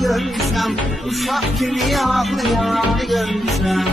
görmüşəm Uşaq kimi ağlayanı görmüşəm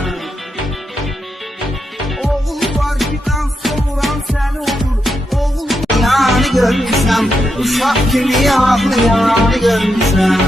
Oğul var qan soğuran səni olur Oğul yani görmüşəm Uşaq kimi ağlayanı görmüşəm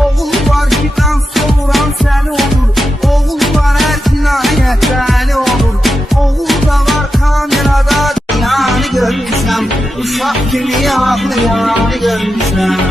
Oğul var qan soğuran səni olur Oğul var hər cinayətəni olur. Oğul da var kamerada yani görmüşəm Uşaq kimi ağlayanı görmüşəm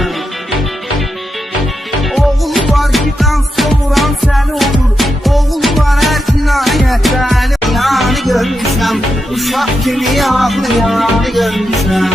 Uşaq kimi ağlayanı görmüşəm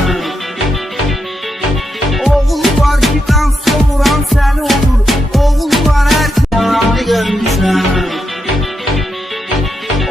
Oğul var ki qan soğuran səni olur. Oğul var hər cinayəni görmüşəm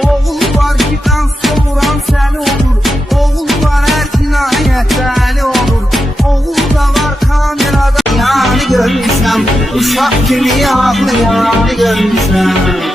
Oğul var ki qan soğuran səni olur. Oğul var hər cinayətəni olur. Oğul da var kamerada yani görmüşəm Uşaq kimi ağlayanı görmüşəm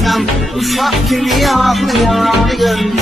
görmüşəm Uşaq kimi ağlayanı görmüşəm